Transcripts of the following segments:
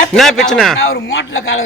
என்ன பிரச்சனை? காலை ஒரு காலை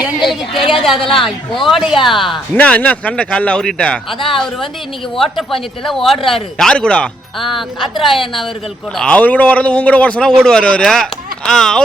எங்களுக்கு தெரியாது அதெல்லாம். போடியா? என்ன என்ன சண்டை காலைல அவர்கிட்ட? அதான் அவர் வந்து இன்னைக்கு ஓட்ட பஞ்சத்துல ஓடுறாரு. யாரு கூட? ஆ, காத்தராயன் அவர்கள் கூட. அவர் கூட ஓடுறது உங்க கூட ஓட சொன்னா ஓடுவாரு அவரு.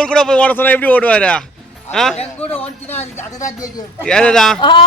கூட போய் ஓட சொன்னா எப்படி ஓடுவாரு?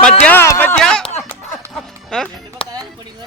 பத்தியா? பத்தியா? ஆ?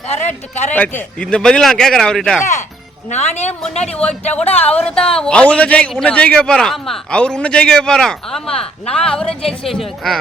Correct correct. இந்த பதில் நான் கேக்குறேன் அவர்கிட்ட. நானே முன்னாடி ஓடிட்டா கூட அவரு தான் அவர் ஜெயி உன்னை ஜெயிக்க வைப்பாராம். ஆமா. அவர் உன்னை ஜெயிக்க வைப்பாராம். ஆமா. நான் அவரை ஜெயிச்சு வைக்கிறேன். ஆ.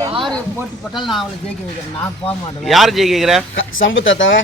யாரு போட்டி போட்டாலும் நான் அவளை ஜெயிக்க வைக்கிறேன். நான் போக மாட்டேன். யார் ஜெயிக்கிற சம்பு தாத்தாவை?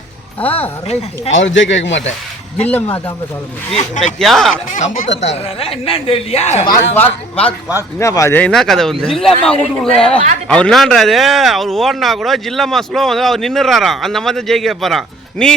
ரைட்டு அவர் ஜெயிக்க வைக்க மாட்டேன். இல்லைம்மா தான் சொல்ல என்னப்பா அது என்ன கதை வந்து? அவர் என்னன்றாரு? அவர் ஓடினா கூட ஜில்லம்மா ஸ்லோ வந்து அவர் நின்னுறாராம் அந்த மாதிரி தான் ஜெயிக்க வைப்பாராம். நீ?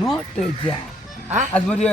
நோட்டு அது மாதிரி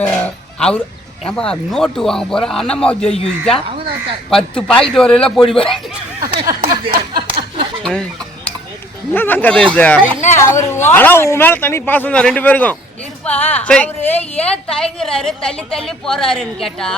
அவர் ஏன்பா நோட்டு வாங்க போகிறேன் அண்ணம்மா ஜெயிக்க வச்சா பத்து பாக்கெட் வரையில போடி போய் என்னதான் கதை இது? ஆனா உன் மேல தனி பாசம் தான் ரெண்டு பேருக்கும். அவரு ஏன் தயங்குறாரு தள்ளி தள்ளி போறாருன்னு கேட்டா.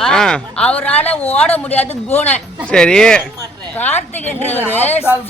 அவரால ஓட முடியாது குணம் சரி. கார்த்திகன்றவரு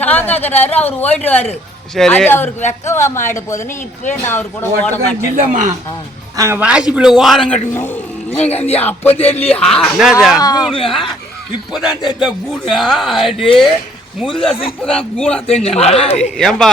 சாகாகிறாரு அவர் ஓடிடுவாரு. சரி. அவருக்கு வெக்கவாம ஆயிட போகுதுன்னு இப்பயே நான் அவர் கூட ஓட மாட்டேன். இல்லைம்மா. அங்கே வாசிப்பில் ஓரம் கட்டணும். நீங்க அப்போ தெரியலையா? இப்போதான் தெரிஞ்ச கூணு அடி முருகாசு இப்போதான் கூணா தெரிஞ்சானா? ஏன்பா.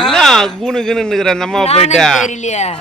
என்ன கூணு கீணுங்கிற அந்த அம்மாவை போயிட்டு?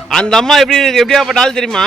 அந்த அம்மா எப்படி எப்படியாப்பட்ட ஆள் தெரியுமா?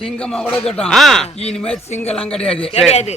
சிங்கமா கூட கேட்டோம் ஆ. இனிமேல் சிங்கம்லாம் கிடையாது. கிடையாது.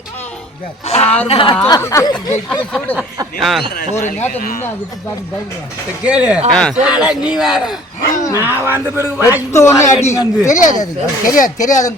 தெரியாது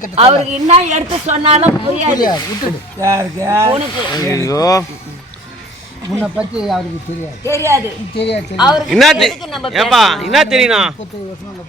உன்னை பற்றி அவருக்கு தெரியாது. தெரியாது. தெரியாது தெரியாது. அவருக்கு என்ன எதுக்கு நம்ம ஏப்பா பேசணும்? என்ன வருஷம் அங்கே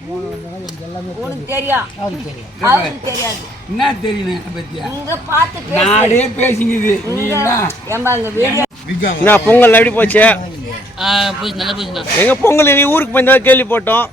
எனக்கு எல்லாமே உனக்கு தெரியும் அவருக்கு தெரியும் அவருக்கு தெரியாது. என்ன தெரியணும் என்னை பத்தியா? இங்க பார்த்து பேசு. நாடே பேசிங்குது நீ என்ன? ஏம்பா அங்க வீடியோ என்ன பொங்கல் எப்படி போச்சு? போச்சு நல்லா போச்சுண்ணா. எங்க பொங்கல் நீ ஊருக்கு போயிருந்தா கேள்வி போட்டோம்.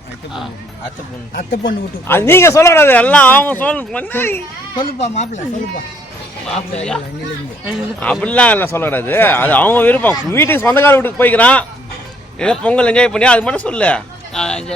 அத்தை பொண்ணு. அத்தை பொண்ணு விட்டு நீங்க சொல்லக்கூடாது எல்லாம் அவங்க சொல்லணும். சொல்லுப்பா மாப்பிள்ளை சொல்லுப்பா. அப்படிலாம் எல்லாம் சொல்லக்கூடாது அது அவங்க விருப்பம். வீட்டுக்கு சொந்தக்கார வீட்டுக்கு போய்க்கிறான். ஏதோ பொங்கல் என்ஜாய் பண்ணி அது மட்டும் சொல்லு.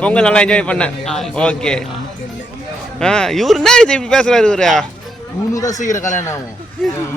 பொங்கல் நல்லா என்ஜாய் பண்ணேன் ஓகே ஆ இவரு என்ன இது இப்படி பேசுறாரு இவரு? உனக்கு தான் சீக்கிரம் கல்யாணம் ஆகும்.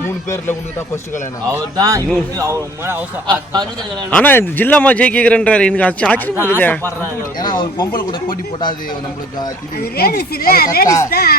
மூணு பேர்ல உனக்கு தான் ஃபர்ஸ்ட் கல்யாணம் அவர் தான் அவர் மேல அவசரம். ஆனா இந்த ஜில்லாமா ஜெயிக்கிறன்றாரு. எனக்கு ஆச்சு ஆச்சரியமா இருக்குது. ஏன்னா அவர் பொம்பளை கூட போட்டி போட்டா அது நம்மளுக்கு திடீர்னு லேடிஸ் இல்ல லேடிஸ் தான்.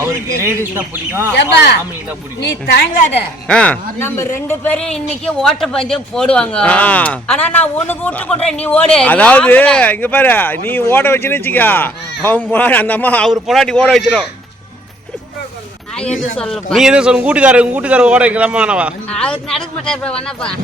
அவருக்கு லேடிஸ் தான் பிடிக்கும். ஏப்பா, ஆம்பளைங்க தான் பிடிக்கும். நீ தயங்காத. ஆ. நம்ம ரெண்டு பேரும் இன்னைக்கு ஓட்ட பந்தயம் போடுவாங்க. ஆனா நான் உனக்கு விட்டு கொடுறேன் நீ ஓடு. அதாவது. இங்க பாரு நீ ஓட வச்சுன்னு வச்சுக்கா. அவன் அந்த அம்மா அவர் பொண்டாட்டி ஓட வச்சிடும் நீ எதுவும் சொல்லு கூட்டுக்காரர் உங்க கூட்டுக்காரர் ஓட வேணாப்பா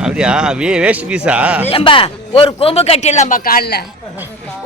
அப்படியா? வே வேஸ்ட் பீஸா ஏம்பா ஒரு கொம்பு கட்டிடலாம்பா காலில்.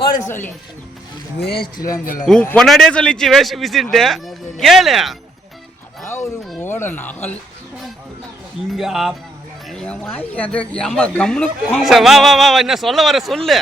ஓட சொல்லி. உன் பொண்டாட்டியே சொல்லிச்சு வேஸ்ட் பீஸுன்ட்டு கேளு. அதாவது ஓட நாள் இங்க சரி, வா வா வா வா, என்ன சொல்ல வர சொல்லு.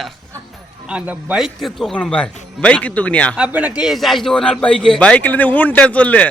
அந்த பைக்கு தூக்கணும் பாரு. பைக்கு தூக்குனியா? அப்ப நான் கையை சாச்சிட்டு ஒரு நாள் பைக்கு பைக்ல இருந்து ஊன்ட்டேன் சொல்லு.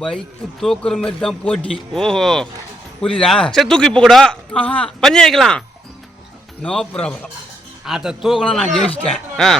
பைக்கு தூக்குற மாதிரி தான் போட்டி. ஓஹோ. புரியுதா? சரி தூக்கி இப்போ கூட ஆஹா. பஞ்சம் வைக்கலாம் நோ ப்ராப்ளம் அதை தூக்கணும் நான் ஜெயிச்சிட்டேன். ஆ.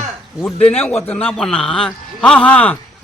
உடனே ஒருத்தன் என்ன பண்ணான் ஆஹா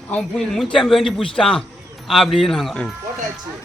அவன் பு முன்சாமி வண்டி பிடிச்சிட்டான் அப்படின்னாங்க.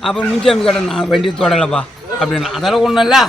அப்புறம் முன்சாமி கடை நான் வண்டி தொடலைப்பா அப்படின்னா. அதெல்லாம் ஒன்றும் இல்லை.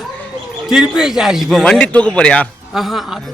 திருப்பி சார்ஜ் இப்போ வண்டி தூக்க போறியா? ஆஹா அது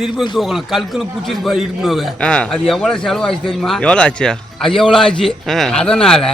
திருப்பியும் தூக்கணும் கல்குன்னு பிடிச்சிட்டு ஆ. அது எவ்வளோ செலவாச்சு தெரியுமா? எவ்வளோ ஆச்சு? அது எவ்வளோ ஆச்சு? ஆ. அதனால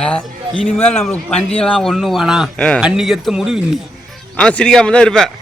இனிமேல் நம்மளுக்கு பஞ்சம்லாம் ஒன்றும் வேணாம். ஆ. அன்னைக்கு எடுத்த முடிவு இன்னைக்கு. ஆனால் சிரிக்காம தான் இருப்பேன்.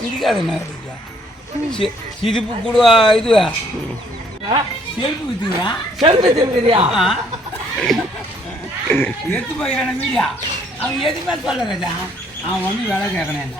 சிரிக்காத என்ன சிரிப்பு கூட இது செருப்பு வித்துங்க செருப்பு தெரியா எடுத்து போய் மீடியா அவன் எதுவுமே சொல்ல அவன் வந்து விலை கேட்கணும்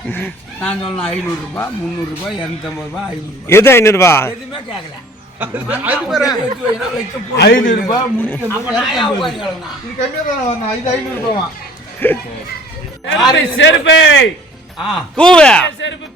நான் சொன்னேன் ஐநூறுரூபா முந்நூறுரூபா இரநூத்தம்பது ரூபா ஐநூறுரூபா எது ஐநூறுபா எதுவுமே கேட்கல. ஐநூறுபா இது கம்மியாக தான் வரணும் இது ஐநூறு ரூபாவா? செருப்பை. ஆ. கூவ. செருப்பு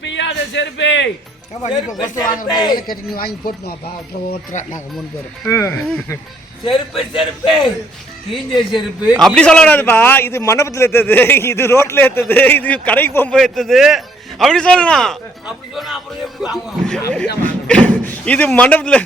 வாங்க கேட்டு நீ வாங்கி போட்டுமாப்பா அப்புறம் ஒருத்தர நாங்கள் மூணு செருப்பு செருப்பு. அப்படி சொல்லக்கூடாதுப்பா. இது மண்டபத்தில் ஏத்தது இது ரோட்ல ஏத்தது இது கடைக்கு போகும்போது ஏத்தது. அப்படி சொல்லலாம். அப்படி சொன்னா அப்புறம் எப்படி வாங்குவாங்க இது மண்டபத்தில்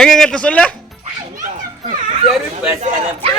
எங்க சொல்ல. செருப்பு செருப்பு.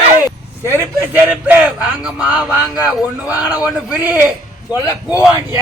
செருப்பு செருப்பு. வாங்கம்மா வாங்க. ஒண்ணு வாங்கினா ஒண்ணு ஃப்ரீ சொல்ல கூவாண்டிய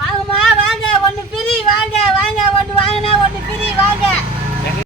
வாங்கம்மா வாங்க. ஒன்று பிரி வாங்க. வாங்க. ஒன்று வாங்கினா ஒன்று பிரி வாங்க.